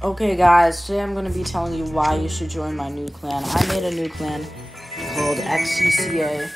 Okay, guys, today I'm going to be telling you why you should join my new clan. I made a new clan called XCCA.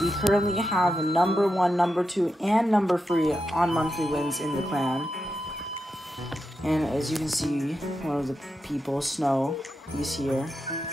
We currently have number one, number two, and number three on monthly wins in the clan. And as you can see, one of the people, Snow, he's here.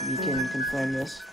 We can confirm this.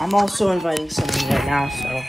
I'm also inviting someone right now, so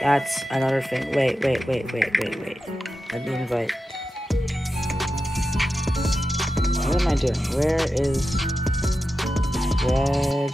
that's another thing. Wait, wait, wait, wait, wait, wait. Let me invite. Doing? Where is Red?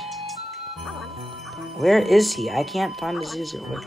Where is he? I can't find his user. Wait.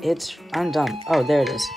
It's I'm dumb. Oh, there it is.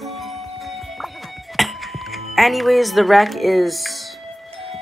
Anyways, the rec is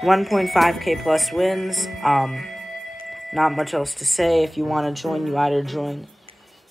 1.5k plus wins. Um, not much else to say. If you want to join, you either join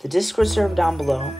the Discord server down below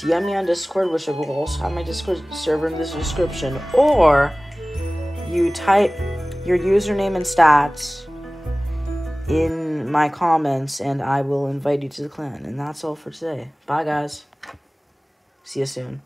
DM me on Discord, which I will also have my Discord server in the description, or you type your username and stats in my comments, and I will invite you to the clan. And that's all for today. Bye, guys. See you soon.